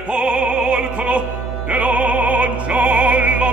sepolcro dell'angelo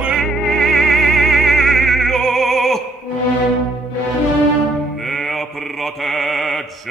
mio ne a proteggerlo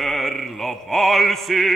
valsi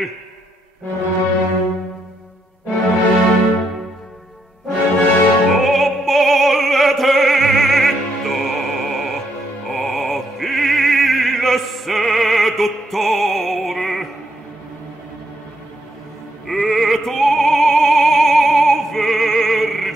o molle o vile seduttore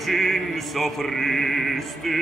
regin soffristi,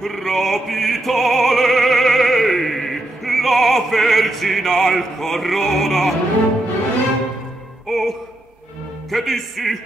rapita lei, la vergine al corona. Oh, che dissi,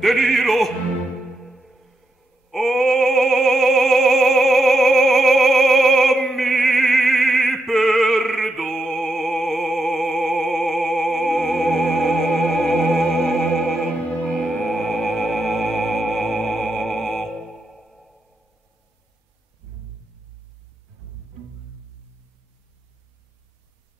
deliro,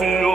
Monsieur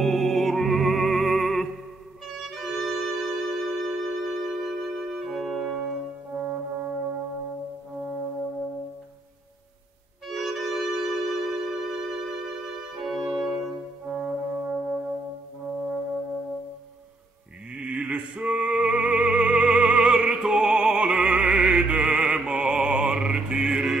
martiri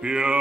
pietoso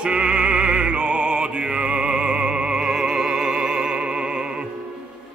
cielo dia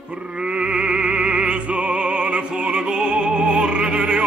presa al fulgore degli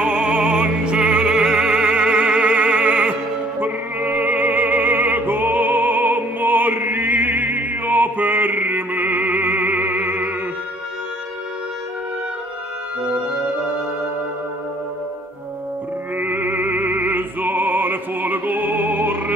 per me.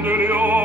de Lyon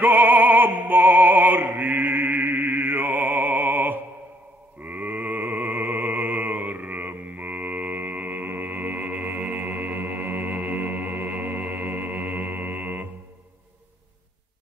gamma.